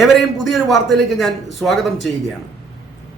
ഏവരെയും പുതിയൊരു വാർത്തയിലേക്ക് ഞാൻ സ്വാഗതം ചെയ്യുകയാണ്.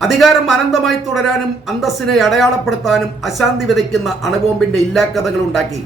അധികാരം അനന്തമായി തുടരാനും അന്തസ്സിനെ അടയാളപ്പെടുത്താനും അശാന്തി വിതയ്ക്കുന്ന അണുബോംബിന്റെ ഇല്ലാക്കഥകൾ ഉണ്ടാക്കി.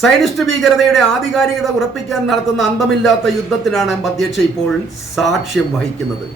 സൈനിസ്റ്റ് ഭീകരതയുടെ ആധികാരികത ഉറപ്പിക്കാൻ നടത്തുന്ന അന്തമില്ലാത്ത യുദ്ധത്തിനാണ് അധ്യക്ഷ ഇപ്പോൾ സാക്ഷ്യം വഹിക്കുന്നത്.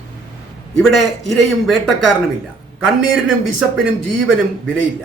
ഇവിടെ ഇരയും വേട്ടക്കാരനുമില്ല. കണ്ണീരിനും വിശപ്പിനും ജീവനും വിലയില്ല.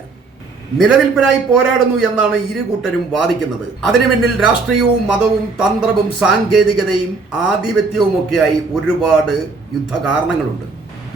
നിലനിൽപ്പിനായി പോരാടുന്നു എന്നാണ് ഇരു കൂട്ടരും വാദിക്കുന്നത്. അതിനു പിന്നിൽ രാഷ്ട്രീയവും മതവും തന്ത്രവും സാങ്കേതികതയും ആധിപത്യവും ഒക്കെയായി ഒരുപാട് യുദ്ധ കാരണങ്ങളുണ്ട്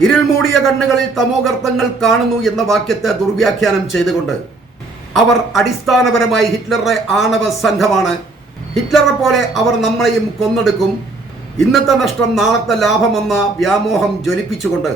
ഇരുൾ മൂടിയ കണ്ണുകളിൽ തമോഗർത്തങ്ങൾ കാണുന്നു എന്ന വാക്യത്തെ ദുർവ്യാഖ്യാനം ചെയ്തുകൊണ്ട് അവർ അടിസ്ഥാനപരമായി ഹിറ്റ്ലറുടെ ആണവ സംഘമാണ്. ഹിറ്റ്ലറെ പോലെ അവർ നമ്മളെയും കൊന്നെടുക്കും. ഇന്നത്തെ നഷ്ടം നാളത്തെ ലാഭമെന്ന വ്യാമോഹം ജ്വലിപ്പിച്ചുകൊണ്ട്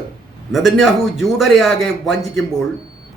നദന്യാഹു ജൂതരയാകെ വഞ്ചിക്കുമ്പോൾ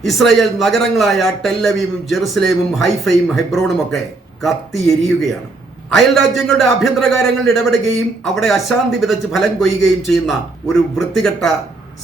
ഇസ്രയേൽ നഗരങ്ങളായ ടെല്ലവീവും ജെറുസലേമും ഹൈഫയും ഹൈബ്രോണും ഒക്കെ കത്തിയെരിയുകയാണ് അയൽ രാജ്യങ്ങളുടെ ആഭ്യന്തര കാര്യങ്ങളിൽ ഇടപെടുകയും അവിടെ അശാന്തി വിതച്ച് ഫലം കൊയ്യുകയും ചെയ്യുന്ന ഒരു വൃത്തികെട്ട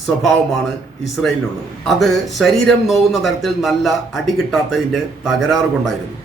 സ്വഭാവമാണ് ഇസ്രയേലിനുള്ളത്. അത് ശരീരം നോവുന്ന തരത്തിൽ നല്ല അടി കിട്ടാത്തതിന്റെ തകരാറ് കൊണ്ടായിരുന്നു.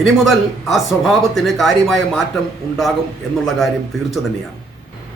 ഇനി മുതൽ ആ സ്വഭാവത്തിന് കാര്യമായ മാറ്റം ഉണ്ടാകും എന്നുള്ള കാര്യം തീർച്ച തന്നെയാണ്.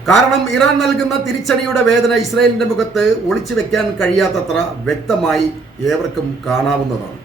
കാരണം ഇറാൻ നൽകുന്ന തിരിച്ചടിയുടെ വേദന ഇസ്രായേലിന്റെ മുഖത്ത് ഒളിച്ചു വെക്കാൻ കഴിയാത്തത്ര വ്യക്തമായി ഏവർക്കും കാണാവുന്നതാണ്.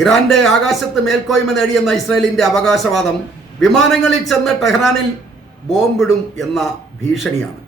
ഇറാന്റെ ആകാശത്ത് മേൽക്കോയ്മ നേടിയെന്ന ഇസ്രായേലിന്റെ അവകാശവാദം വിമാനങ്ങളിൽ ചെന്ന് ടെഹ്റാനിൽ ബോംബിടും എന്ന ഭീഷണിയാണ്.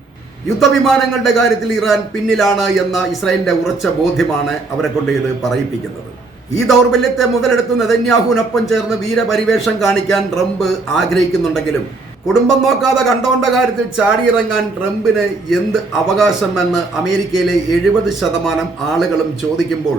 യുദ്ധവിമാനങ്ങളുടെ കാര്യത്തിൽ ഇറാൻ പിന്നിലാണ് എന്ന ഇസ്രായേലിന്റെ ഉറച്ച ബോധ്യമാണ് അവരെ കൊണ്ട് ഇത് പറയിപ്പിക്കുന്നത്. ഈ ദൗർബല്യത്തെ മുതലെടുത്ത് നെതന്യാഹുവിനൊപ്പം ചേർന്ന് വീരപരിവേഷം കാണിക്കാൻ ട്രംപ് ആഗ്രഹിക്കുന്നുണ്ടെങ്കിലും കുടുംബം നോക്കാതെ കണ്ടോണ്ട കാര്യത്തിൽ ചാടിയിറങ്ങാൻ ട്രംപിന് എന്ത് അവകാശം എന്ന് അമേരിക്കയിലെ എഴുപത് ശതമാനം ആളുകളും ചോദിക്കുമ്പോൾ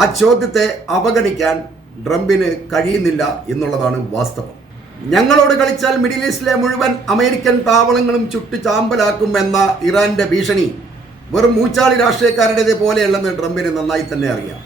ആ ചോദ്യത്തെ അവഗണിക്കാൻ ട്രംപിന് കഴിയുന്നില്ല എന്നുള്ളതാണ് വാസ്തവം. ഞങ്ങളോട് കളിച്ചാൽ മിഡിൽ ഈസ്റ്റിലെ മുഴുവൻ അമേരിക്കൻ താവളങ്ങളും ചുട്ടു ചാമ്പലാക്കും എന്ന ഇറാന്റെ ഭീഷണി വെറും മൂച്ചാളി രാഷ്ട്രീയക്കാരുടേത് പോലെയല്ലെന്ന് ട്രംപിന് നന്നായി തന്നെ അറിയാം.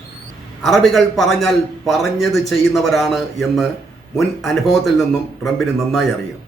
അറബികൾ പറഞ്ഞാൽ പറഞ്ഞത് ചെയ്യുന്നവരാണ് എന്ന് മുൻ അനുഭവത്തിൽ നിന്നും ട്രംപിന് നന്നായി അറിയാം.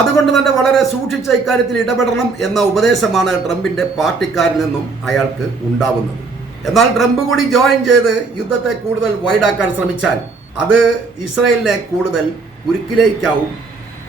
അതുകൊണ്ട് തന്നെ വളരെ സൂക്ഷിച്ച ഇക്കാര്യത്തിൽ ഇടപെടണം എന്ന ഉപദേശമാണ് ട്രംപിന്റെ പാർട്ടിക്കാരിൽ നിന്നും അയാൾക്ക് ഉണ്ടാവുന്നത്. എന്നാൽ ട്രംപ് കൂടി ജോയിൻ ചെയ്ത് യുദ്ധത്തെ കൂടുതൽ വൈഡാക്കാൻ ശ്രമിച്ചാൽ അത് ഇസ്രയേലിനെ കൂടുതൽ കുരുക്കിലേക്കാവും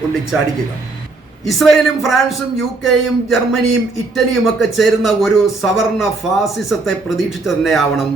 കൊണ്ടിച്ചാടിക്കുക. ഇസ്രയേലും ഫ്രാൻസും യു കെയും ജർമ്മനിയും ഇറ്റലിയും ഒക്കെ ചേരുന്ന ഒരു സവർണ ഫാസിസത്തെ പ്രതീക്ഷിച്ച് തന്നെയാവണം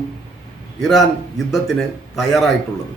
ഇറാൻ യുദ്ധത്തിന് തയ്യാറായിട്ടുള്ളത്.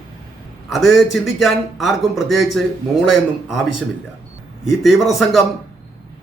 അത് ചിന്തിക്കാൻ ആർക്കും പ്രത്യേകിച്ച് മൂളയൊന്നും ആവശ്യമില്ല. ഈ തീവ്രസംഘം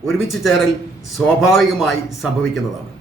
ഒരുമിച്ച് ചേരൽ സ്വാഭാവികമായി സംഭവിക്കുന്നതാണ്.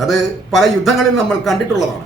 അത് പല യുദ്ധങ്ങളിൽ നമ്മൾ കണ്ടിട്ടുള്ളതാണ്.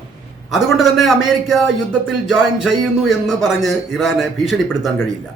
അതുകൊണ്ട് തന്നെ അമേരിക്ക യുദ്ധത്തിൽ ജോയിൻ ചെയ്യുന്നു എന്ന് പറഞ്ഞ് ഇറാനെ ഭീഷണിപ്പെടുത്താൻ കഴിയില്ല.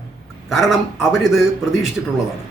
കാരണം അവരിത് പ്രതീക്ഷിച്ചിട്ടുള്ളതാണ്.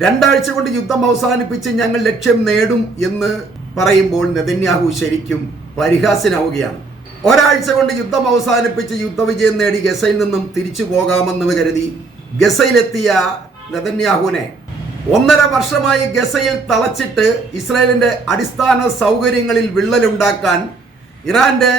രണ്ടാഴ്ച കൊണ്ട് യുദ്ധം അവസാനിപ്പിച്ച് ഞങ്ങൾ ലക്ഷ്യം നേടും എന്ന് പറയുമ്പോൾ നെതന്യാഹു ശരിക്കും പരിഹാസ്യനാവുകയാണ്. ഒരാഴ്ച കൊണ്ട് യുദ്ധം അവസാനിപ്പിച്ച് യുദ്ധവിജയം നേടി ഗസയിൽ നിന്നും തിരിച്ചു പോകാമെന്ന് കരുതി ഗസയിലെത്തിയ നെതന്യാഹുവിനെ. ഒന്നര വർഷമായി ഗസയിൽ തളച്ചിട്ട് ഇസ്രായേലിന്റെ അടിസ്ഥാന സൗകര്യങ്ങളിൽ വിള്ളലുണ്ടാക്കാൻ ഇറാന്റെ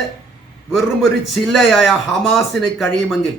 വെറുമൊരു ചില്ലയായ ഹമാസിന് കഴിയുമെങ്കിൽ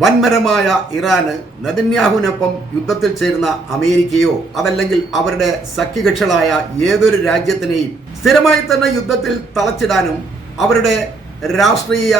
വൻമരമായ ഇറാന് നെതന്യാഹുവിനൊപ്പം യുദ്ധത്തിൽ ചേരുന്ന അമേരിക്കയോ അതല്ലെങ്കിൽ അവരുടെ സഖ്യകക്ഷികളായ ഏതൊരു രാജ്യത്തിനെയും സ്ഥിരമായി തന്നെ യുദ്ധത്തിൽ തളച്ചിടാനും അവരുടെ രാഷ്ട്രീയ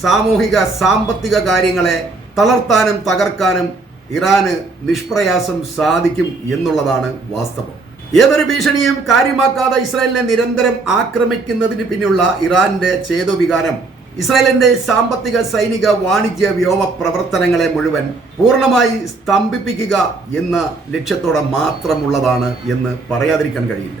സാമൂഹിക സാമ്പത്തിക കാര്യങ്ങളെ തളർത്താനും തകർക്കാനും ഇറാന് നിഷ്പ്രയാസം സാധിക്കും എന്നുള്ളതാണ് വാസ്തവം. ഏതൊരു ഭീഷണിയും കാര്യമാക്കാതെ ഇസ്രായേലിനെ നിരന്തരം ആക്രമിക്കുന്നതിന് പിന്നിലുള്ള ഇറാന്റെ ചേതോവികാരം ഇസ്രായേലിന്റെ സാമ്പത്തിക സൈനിക വാണിജ്യ വ്യോമ പ്രവർത്തനങ്ങളെ മുഴുവൻ പൂർണമായി സ്തംഭിപ്പിക്കുക എന്ന ലക്ഷ്യത്തോടെ മാത്രമുള്ളതാണ് എന്ന് പറയാതിരിക്കാൻ കഴിയില്ല.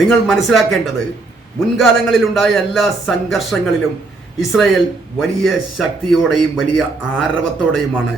നിങ്ങൾ മനസ്സിലാക്കേണ്ടത് മുൻകാലങ്ങളിലുണ്ടായ എല്ലാ സംഘർഷങ്ങളിലും ഇസ്രായേൽ വലിയ ശക്തിയോടെയും വലിയ ആരവത്തോടെയുമാണ്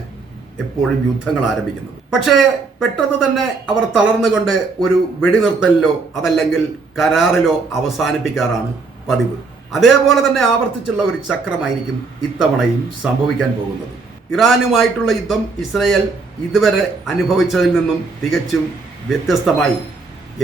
എപ്പോഴും യുദ്ധങ്ങൾ ആരംഭിക്കുന്നത്. പക്ഷേ പെട്ടെന്ന് തന്നെ അവർ തളർന്നുകൊണ്ട് ഒരു വെടിനിർത്തലിലോ അതല്ലെങ്കിൽ കരാറിലോ അവസാനിപ്പിക്കാറാണ് പതിവ്. അതേപോലെ തന്നെ ആവർത്തിച്ചുള്ള ഒരു ചക്രമായിരിക്കും ഇത്തവണയും സംഭവിക്കാൻ പോകുന്നത്. ഇറാനുമായിട്ടുള്ള യുദ്ധം ഇസ്രയേൽ ഇതുവരെ അനുഭവിച്ചതിൽ നിന്നും തികച്ചും വ്യത്യസ്തമായി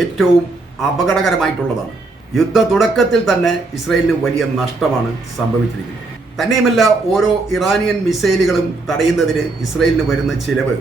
ഏറ്റവും അപകടകരമായിട്ടുള്ളതാണ്. യുദ്ധ തുടക്കത്തിൽ തന്നെ ഇസ്രയേലിന് വലിയ നഷ്ടമാണ് സംഭവിച്ചിരിക്കുന്നത്. തന്നെയുമല്ല ഓരോ ഇറാനിയൻ മിസൈലുകളും തടയുന്നതിന് ഇസ്രയേലിന് വരുന്ന ചിലവ്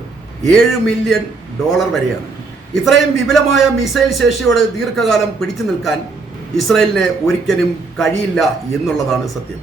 ഏഴ് മില്യൺ ഡോളർ വരെയാണ്. ഇത്രയും വിപുലമായ മിസൈൽ ശേഷിയോട് ദീർഘകാലം പിടിച്ചു നിൽക്കാൻ ഇസ്രയേലിന് ഒരിക്കലും കഴിയില്ല എന്നുള്ളതാണ് സത്യം.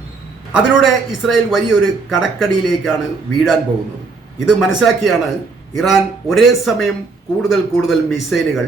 അതിലൂടെ ഇസ്രായേൽ വലിയൊരു കടക്കടിയിലേക്കാണ് വീഴാൻ പോകുന്നത്. ഇത് മനസ്സിലാക്കിയാണ് ഇറാൻ ഒരേ സമയം കൂടുതൽ കൂടുതൽ മിസൈലുകൾ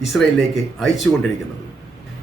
ഇസ്രയേലിലേക്ക് അയച്ചുകൊണ്ടിരിക്കുന്നത്.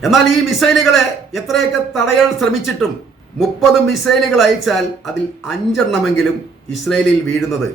എന്നാൽ ഈ മിസൈലുകളെ എത്രയൊക്കെ തടയാൻ ശ്രമിച്ചിട്ടും മുപ്പത് മിസൈലുകൾ അയച്ചാൽ അതിൽ അഞ്ചെണ്ണമെങ്കിലും ഇസ്രയേലിൽ വീഴുന്നത്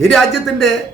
ഈ രാജ്യത്തിന്റെ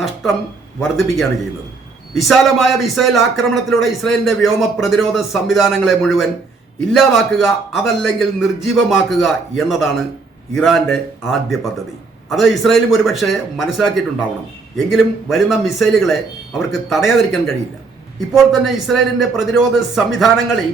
നഷ്ടം വർദ്ധിപ്പിക്കുകയാണ് ചെയ്യുന്നത്. വിശാലമായ മിസൈൽ ആക്രമണത്തിലൂടെ ഇസ്രയേലിന്റെ വ്യോമ പ്രതിരോധ സംവിധാനങ്ങളെ മുഴുവൻ ഇല്ലാതാക്കുക അതല്ലെങ്കിൽ നിർജീവമാക്കുക എന്നതാണ് ഇറാന്റെ ആദ്യ പദ്ധതി. അത് ഇസ്രായേലും ഒരുപക്ഷെ മനസ്സിലാക്കിയിട്ടുണ്ടാവണം. എങ്കിലും വരുന്ന മിസൈലുകളെ അവർക്ക് തടയാതിരിക്കാൻ കഴിയില്ല. ഇപ്പോൾ തന്നെ ഇസ്രായേലിന്റെ പ്രതിരോധ സംവിധാനങ്ങളിൽ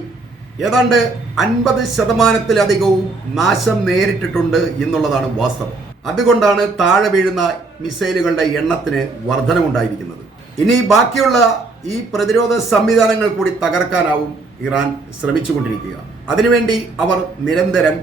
ഏതാണ്ട് അൻപത് ശതമാനത്തിലധികവും നാശം നേരിട്ടിട്ടുണ്ട് എന്നുള്ളതാണ് വാസ്തവം. അതുകൊണ്ടാണ് താഴെ വീഴുന്ന മിസൈലുകളുടെ എണ്ണത്തിന് വർധനമുണ്ടായിരിക്കുന്നത് ഇനി ബാക്കിയുള്ള ഈ പ്രതിരോധ സംവിധാനങ്ങൾ കൂടി തകർക്കാനാവും ഇറാൻ ശ്രമിച്ചുകൊണ്ടിരിക്കുക. അതിനുവേണ്ടി അവർ നിരന്തരം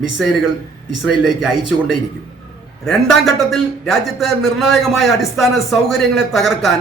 മിസൈലുകൾ ഇസ്രയേലിലേക്ക് അയച്ചുകൊണ്ടേയിരിക്കും. രണ്ടാം ഘട്ടത്തിൽ രാജ്യത്തെ നിർണായകമായ അടിസ്ഥാന സൗകര്യങ്ങളെ തകർക്കാൻ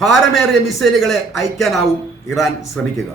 ഭാരമേറിയ മിസൈലുകളെ അയക്കാനാവും ഇറാൻ ശ്രമിക്കുക.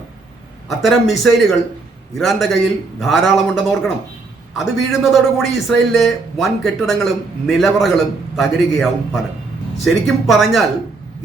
അത്തരം മിസൈലുകൾ ഇറാന്റെ കയ്യിൽ ധാരാളമുണ്ടെന്ന് ഓർക്കണം. അത് വീഴുന്നതോടുകൂടി ഇസ്രയേലിലെ വൻ കെട്ടിടങ്ങളും നിലവറകളും തകരുകയാവും ഫലം. ശരിക്കും പറഞ്ഞാൽ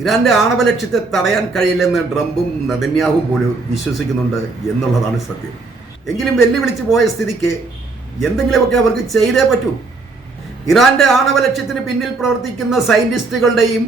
ഇറാന്റെ ആണവ ലക്ഷ്യത്തെ തടയാൻ കഴിയില്ലെന്ന് ട്രംപും നദന്യാഹും പോലും വിശ്വസിക്കുന്നുണ്ട് എന്നുള്ളതാണ് സത്യം. എങ്കിലും വെല്ലുവിളിച്ചു പോയ സ്ഥിതിക്ക് എന്തെങ്കിലുമൊക്കെ അവർക്ക് ചെയ്തേ പറ്റൂ. ഇറാന്റെ ആണവ ലക്ഷ്യത്തിന് പിന്നിൽ പ്രവർത്തിക്കുന്ന സയന്റിസ്റ്റുകളുടെയും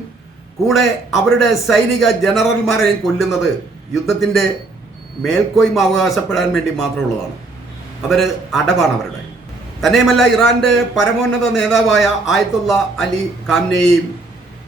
കൂടെ അവരുടെ സൈനിക ജനറൽമാരെയും കൊല്ലുന്നത് യുദ്ധത്തിന്റെ മേൽക്കോയ്മ അവകാശപ്പെടാൻ വേണ്ടി മാത്രമുള്ളതാണ്. അവർ അടവാണ് അവരുടെ. തന്നെയുമല്ല ഇറാന്റെ പരമോന്നത നേതാവായ ആയത്തുള്ള അലി കാംനെയും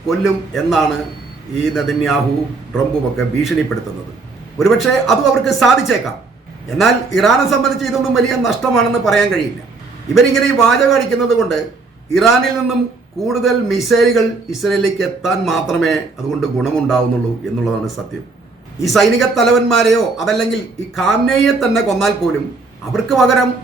കൊല്ലും എന്നാണ് ഈ നദന്യാഹു ട്രംപും ഒക്കെ ഭീഷണിപ്പെടുത്തുന്നത്. ഒരുപക്ഷെ അതും അവർക്ക് സാധിച്ചേക്കാം. എന്നാൽ ഇറാനെ സംബന്ധിച്ച് ഇതൊന്നും വലിയ നഷ്ടമാണെന്ന് പറയാൻ കഴിയില്ല. ഇവരിങ്ങനെ ഈ വാചകം അടിക്കുന്നത് കൊണ്ട് ഇറാനിൽ നിന്നും കൂടുതൽ മിസൈലുകൾ ഇസ്രയേലിലേക്ക് എത്താൻ മാത്രമേ അതുകൊണ്ട് ഗുണമുണ്ടാവുന്നുള്ളൂ എന്നുള്ളതാണ് സത്യം. ഈ സൈനിക തലവന്മാരെയോ അതല്ലെങ്കിൽ ഈ കാമ്നയെ തന്നെ കൊന്നാൽ പോലും അവർക്ക് പകരം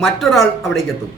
മറ്റൊരാൾ അവിടേക്ക് എത്തും.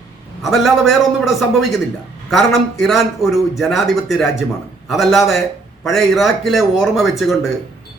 അതല്ലാതെ വേറൊന്നും ഇവിടെ സംഭവിക്കുന്നില്ല. കാരണം ഇറാൻ ഒരു ജനാധിപത്യ രാജ്യമാണ്. അതല്ലാതെ പഴയ ഇറാഖിലെ ഓർമ്മ വെച്ചുകൊണ്ട്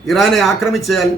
ഇറാനെ ആക്രമിച്ചാൽ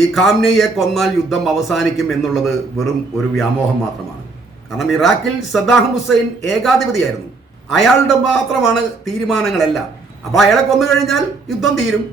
ഈ കാമ്നയെ കൊന്നാൽ യുദ്ധം അവസാനിക്കും എന്നുള്ളത് വെറും ഒരു വ്യാമോഹം മാത്രമാണ്. കാരണം ഇറാഖിൽ സദ്ദാം ഹുസൈൻ ഏകാധിപതിയായിരുന്നു. അയാളുടെ മാത്രമാണ് തീരുമാനങ്ങളെല്ലാം. അപ്പോൾ അയാളെ കൊന്നു കഴിഞ്ഞാൽ യുദ്ധം തീരും.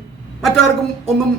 മറ്റാർക്കും ഒന്നും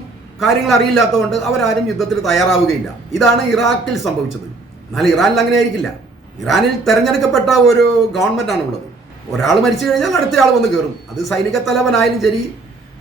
കാര്യങ്ങൾ അറിയില്ലാത്തതുകൊണ്ട് അവരാരും യുദ്ധത്തിന് തയ്യാറാവുകയില്ല. ഇതാണ് ഇറാഖിൽ സംഭവിച്ചത്. എന്നാൽ ഇറാനിൽ അങ്ങനെ ആയിരിക്കില്ല ഇറാനിൽ തെരഞ്ഞെടുക്കപ്പെട്ട ഒരു ഗവൺമെന്റ് ഗവൺമെന്റാണ് ഉള്ളത് ഒരാൾ മരിച്ചു കഴിഞ്ഞാൽ അടുത്തയാൾ വന്ന് കയറും അത് സൈനിക തലവനായാലും ശരി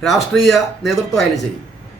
രാഷ്ട്രീയ നേതൃത്വമായാലും ശരി.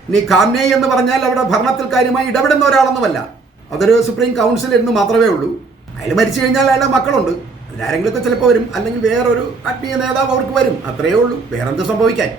ഇനി ഖാംനെ എന്ന് പറഞ്ഞാൽ അവിടെ ഭരണത്തിൽ കാര്യമായി ഇടപെടുന്ന ഒരാളൊന്നുമല്ല. അതൊരു സുപ്രീം കൗൺസിൽ എന്ന് മാത്രമേ ഉള്ളൂ. അയാൾ മരിച്ചു കഴിഞ്ഞാൽ അയാളുടെ മക്കളുണ്ട്. അതിലാരെങ്കിലുമൊക്കെ ചിലപ്പോൾ വരും. അല്ലെങ്കിൽ വേറൊരു ആത്മീയ നേതാവ് അവർക്ക് വരും. അത്രയേ ഉള്ളൂ. വേറെന്ത് സംഭവിക്കാൻ?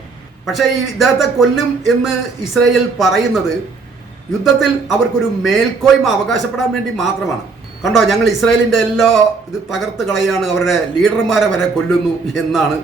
പക്ഷേ ഈ ഇദ്ദേഹത്തെ കൊല്ലും എന്ന് ഇസ്രായേൽ പറയുന്നത് യുദ്ധത്തിൽ അവർക്കൊരു മേൽക്കോയ്മ അവകാശപ്പെടാൻ വേണ്ടി മാത്രമാണ്. കണ്ടോ ഞങ്ങൾ ഇസ്രായേലിന്റെ എല്ലാ ഇത് തകർത്ത് കളയാണ് അവരുടെ ലീഡർമാരെ വരെ കൊല്ലുന്നു എന്നാണ്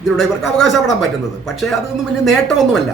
ഇതിലൂടെ ഇവർക്ക് അവകാശപ്പെടാൻ പറ്റുന്നത്. പക്ഷേ അതൊന്നും വലിയ നേട്ടമൊന്നുമല്ല.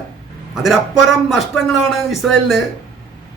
അതിനപ്പുറം നഷ്ടങ്ങളാണ് ഇസ്രായേലിന്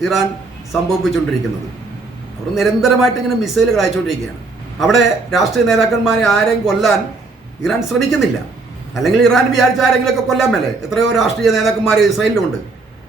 ഇറാൻ സംഭവിച്ചുകൊണ്ടിരിക്കുന്നത് അവർ നിരന്തരമായിട്ട് ഇങ്ങനെ മിസൈലുകൾ അയച്ചുകൊണ്ടിരിക്കുകയാണ്. അവിടെ രാഷ്ട്രീയ നേതാക്കന്മാരെ ആരെയും കൊല്ലാൻ ഇറാൻ ശ്രമിക്കുന്നില്ല. അല്ലെങ്കിൽ ഇറാൻ വിചാരിച്ച ആരെങ്കിലുമൊക്കെ കൊല്ലാൻ മേലെ. എത്രയോ രാഷ്ട്രീയ നേതാക്കന്മാർ ഇസ്രായേലിലുണ്ട്.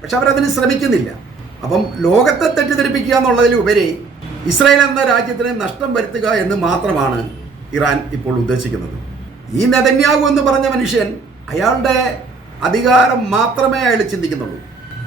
പക്ഷെ അവരതിന് ശ്രമിക്കുന്നില്ല. അപ്പം ലോകത്തെ തെറ്റിദ്ധരിപ്പിക്കുക എന്നുള്ളതിലുപരി ഇസ്രായേൽ എന്ന രാജ്യത്തിന് നഷ്ടം വരുത്തുക എന്ന് മാത്രമാണ് ഇറാൻ ഇപ്പോൾ ഉദ്ദേശിക്കുന്നത്. ഈ നെതന്യാഹു എന്ന് പറഞ്ഞ മനുഷ്യൻ അയാളുടെ അധികാരം മാത്രമേ അയാൾ ചിന്തിക്കുന്നുള്ളൂ.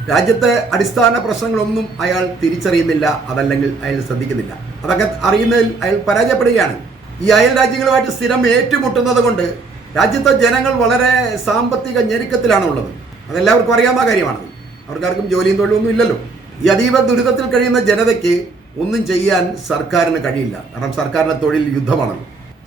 രാജ്യത്തെ അടിസ്ഥാന പ്രശ്നങ്ങളൊന്നും അയാൾ തിരിച്ചറിയുന്നില്ല. അതല്ലെങ്കിൽ അയാൾ ശ്രദ്ധിക്കുന്നില്ല. അതൊക്കെ അറിയുന്നതിൽ അയാൾ പരാജയപ്പെടുകയാണ്. ഈ അയൽ രാജ്യങ്ങളുമായിട്ട് സ്ഥിരം ഏറ്റുമുട്ടുന്നത് കൊണ്ട് രാജ്യത്തെ ജനങ്ങൾ വളരെ സാമ്പത്തിക ഞെരുക്കത്തിലാണ് ഉള്ളത് അതെല്ലാവർക്കും അറിയാവുന്ന കാര്യമാണ്. അവർക്കാർക്കും ജോലിയും തൊഴിലൊന്നും ഇല്ലല്ലോ. ഈ അതീവ ദുരിതത്തിൽ കഴിയുന്ന ജനതയ്ക്ക് ഒന്നും ചെയ്യാൻ സർക്കാരിന് കഴിയില്ല. കാരണം സർക്കാരിന്റെ തൊഴിൽ യുദ്ധമാണല്ലോ.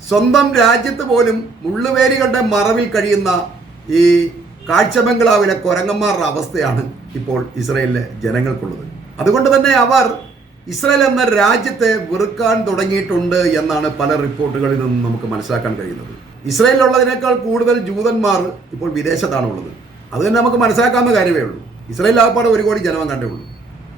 സ്വന്തം രാജ്യത്ത് പോലും മുള്ളുവേലികളുടെ മറവിൽ കഴിയുന്ന ഈ കാഴ്ച ബംഗ്ലാവിലെ കൊരങ്ങന്മാരുടെ അവസ്ഥയാണ് ഇപ്പോൾ ഇസ്രയേലിലെ ജനങ്ങൾക്കുള്ളത്. അതുകൊണ്ട് തന്നെ അവർ ഇസ്രയേൽ എന്ന രാജ്യത്തെ വെറുക്കാൻ തുടങ്ങിയിട്ടുണ്ട് എന്നാണ് പല റിപ്പോർട്ടുകളിൽ നിന്നും നമുക്ക് മനസ്സിലാക്കാൻ കഴിയുന്നത്. ഇസ്രയേലിലുള്ളതിനേക്കാൾ കൂടുതൽ ജൂതന്മാർ ഇപ്പോൾ വിദേശത്താണുള്ളത്. അത് തന്നെ നമുക്ക് മനസ്സിലാക്കാവുന്ന കാര്യമേ ഉള്ളൂ. ഇസ്രയേൽ ആപ്പാടെ ഒരു കോടി ജനവും കണ്ടേ ഉള്ളൂ.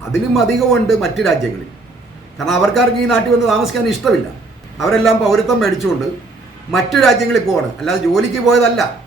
അതിലും അധികമുണ്ട് മറ്റ് രാജ്യങ്ങളിൽ. കാരണം അവർക്കാർക്ക് ഈ നാട്ടിൽ വന്ന് താമസിക്കാൻ ഇഷ്ടമില്ല. അവരെല്ലാം പൗരത്വം മേടിച്ചുകൊണ്ട് മറ്റു രാജ്യങ്ങളിൽ പോവാണ്. അല്ലാതെ ജോലിക്ക് പോയതല്ല.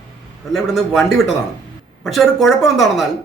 അല്ല ഇവിടുന്ന് വണ്ടി വിട്ടതാണ്. പക്ഷെ ഒരു കുഴപ്പം എന്താണെന്നാൽ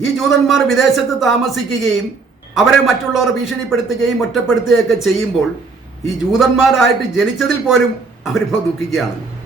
ഈ ജൂതന്മാർ വിദേശത്ത് താമസിക്കുകയും അവരെ മറ്റുള്ളവർ ഭീഷണിപ്പെടുത്തുകയും ഒറ്റപ്പെടുത്തുകയൊക്കെ ചെയ്യുമ്പോൾ ഈ ജൂതന്മാരായിട്ട് ജനിച്ചതിൽ പോലും അവരിപ്പോൾ ദുഃഖിക്കുകയാണ്.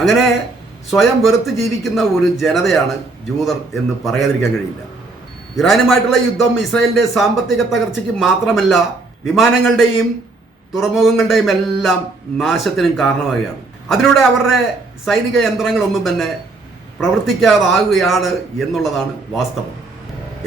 അങ്ങനെ സ്വയം വെറുത്ത് ജീവിക്കുന്ന ഒരു ജനതയാണ് ജൂതർ എന്ന് പറയാതിരിക്കാൻ കഴിയില്ല. ഇറാനുമായിട്ടുള്ള യുദ്ധം ഇസ്രായേലിന്റെ സാമ്പത്തിക തകർച്ചയ്ക്ക് മാത്രമല്ല വിമാനങ്ങളുടെയും തുറമുഖങ്ങളുടെയും എല്ലാം നാശത്തിനും കാരണമാവുകയാണ്. അതിലൂടെ അവരുടെ സൈനിക യന്ത്രങ്ങളൊന്നും തന്നെ പ്രവർത്തിക്കാതാകുകയാണ് എന്നുള്ളതാണ് വാസ്തവം.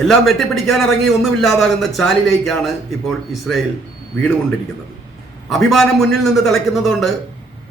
എല്ലാം വെട്ടിപ്പിടിക്കാനിറങ്ങി ഒന്നുമില്ലാതാകുന്ന ചാലിലേക്കാണ് ഇപ്പോൾ ഇസ്രായേൽ വീണുകൊണ്ടിരിക്കുന്നത്. അഭിമാനം മുന്നിൽ നിന്ന് തിളയ്ക്കുന്നതുകൊണ്ട്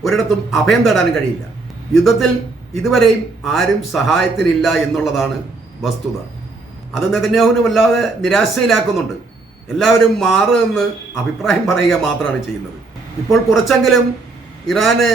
ഒരിടത്തും അഭയം തേടാൻ കഴിയില്ല. യുദ്ധത്തിൽ ഇതുവരെയും ആരും സഹായത്തിനില്ല എന്നുള്ളതാണ് വസ്തുത. അത് നെതന്യാഹുവിനെ വല്ലാതെ നിരാശയിലാക്കുന്നുണ്ട്. എല്ലാവരും മാറുമെന്ന് അഭിപ്രായം പറയുക മാത്രമാണ് ചെയ്യുന്നത്. ഇപ്പോൾ കുറച്ചെങ്കിലും ഇറാന്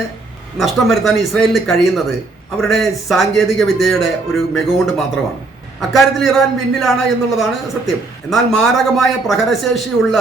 നഷ്ടം വരുത്താൻ ഇസ്രായേലിന് കഴിയുന്നത് അവരുടെ സാങ്കേതിക വിദ്യയുടെ ഒരു മികവുകൊണ്ട് മാത്രമാണ്. അക്കാര്യത്തിൽ ഇറാൻ പിന്നിലാണ് എന്നുള്ളതാണ് സത്യം. എന്നാൽ മാരകമായ പ്രഹരശേഷിയുള്ള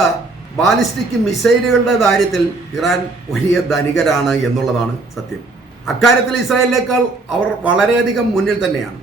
ബാലിസ്റ്റിക് മിസൈലുകളുടെ കാര്യത്തിൽ ഇറാൻ വലിയ ധനികരാണ് എന്നുള്ളതാണ് സത്യം. അക്കാര്യത്തിൽ ഇസ്രായേലിനേക്കാൾ അവർ വളരെയധികം മുന്നിൽ തന്നെയാണ്.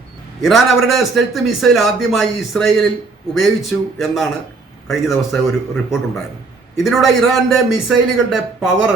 ഇറാൻ അവരുടെ സ്റ്റെൽത്ത് മിസൈൽ ആദ്യമായി ഇസ്രായേലിൽ ഉപയോഗിച്ചു എന്നാണ് കഴിഞ്ഞ ദിവസം ഒരു റിപ്പോർട്ടുണ്ടായത് ഇതിലൂടെ ഇറാന്റെ മിസൈലുകളുടെ പവർ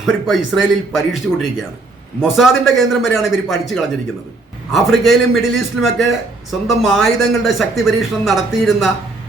അവരിപ്പോൾ ഇസ്രായേലിൽ പരീക്ഷിച്ചുകൊണ്ടിരിക്കുകയാണ്. മൊസാദിന്റെ കേന്ദ്രം വരെയാണ് ഇവർ പഠിച്ചു കളഞ്ഞിരിക്കുന്നത്. ആഫ്രിക്കയിലും മിഡിൽ ഈസ്റ്റിലുമൊക്കെ സ്വന്തം ആയുധങ്ങളുടെ ശക്തി പരീക്ഷണം നടത്തിയിരുന്ന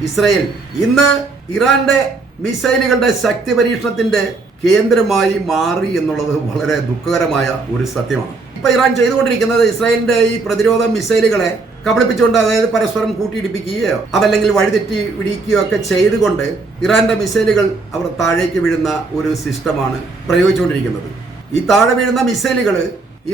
ഇസ്രായേൽ ഇന്ന് ഇറാന്റെ മിസൈലുകളുടെ ശക്തി പരീക്ഷണത്തിന്റെ കേന്ദ്രമായി മാറി എന്നുള്ളത് വളരെ ദുഃഖകരമായ ഒരു സത്യമാണ്. ഇപ്പൊ ഇറാൻ ചെയ്തുകൊണ്ടിരിക്കുന്നത് ഇസ്രായേലിന്റെ ഈ പ്രതിരോധ മിസൈലുകളെ കബളിപ്പിച്ചുകൊണ്ട് അതായത് പരസ്പരം കൂട്ടിയിടിപ്പിക്കുകയോ അതല്ലെങ്കിൽ വഴിതെറ്റി വിടിക്കുകയോ ഒക്കെ ചെയ്തുകൊണ്ട് ഇറാന്റെ മിസൈലുകൾ അവർ താഴേക്ക് വീഴുന്ന ഒരു സിസ്റ്റമാണ് പ്രയോഗിച്ചുകൊണ്ടിരിക്കുന്നത്. ഈ താഴെ വീഴുന്ന മിസൈലുകൾ ഈ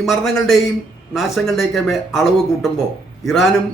മരണങ്ങളുടെയും നാശങ്ങളുടെയൊക്കെ അളവ് കൂട്ടുമ്പോൾ ഇറാനും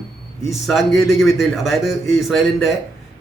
ഈ സാങ്കേതിക വിദ്യയിൽ അതായത് ഈ ഇസ്രായേലിന്റെ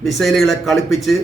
മിസൈലുകളെ കളിപ്പിച്ച്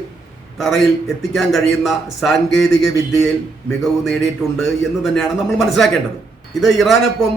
തറയിൽ എത്തിക്കാൻ കഴിയുന്ന സാങ്കേതിക വിദ്യയിൽ മികവ് നേടിയിട്ടുണ്ട് എന്ന് തന്നെയാണ് നമ്മൾ മനസ്സിലാക്കേണ്ടത്. ഇത് ഇറാനൊപ്പം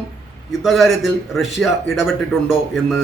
യുദ്ധകാര്യത്തിൽ റഷ്യ ഇടപെട്ടിട്ടുണ്ടോ എന്ന്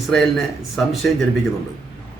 ഇസ്രായേലിനെ സംശയം ജനിപ്പിക്കുന്നുണ്ട്.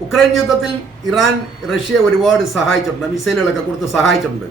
ഉക്രൈൻ യുദ്ധത്തിൽ ഇറാൻ റഷ്യ ഒരുപാട് സഹായിച്ചിട്ടുണ്ട് മിസൈലുകളൊക്കെ കൊടുത്ത് സഹായിച്ചിട്ടുണ്ട്.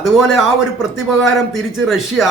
അതുപോലെ ആ ഒരു പ്രത്യുപകാരം തിരിച്ച് റഷ്യ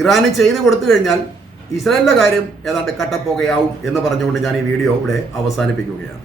ഇറാന് ചെയ്തു കൊടുത്തു കഴിഞ്ഞാൽ ഇസ്രായേലിന്റെ കാര്യം ഏതാണ്ട് കട്ടപ്പോകയാവും എന്ന് പറഞ്ഞുകൊണ്ട് ഞാൻ ഈ വീഡിയോ ഇവിടെ അവസാനിപ്പിക്കുകയാണ്.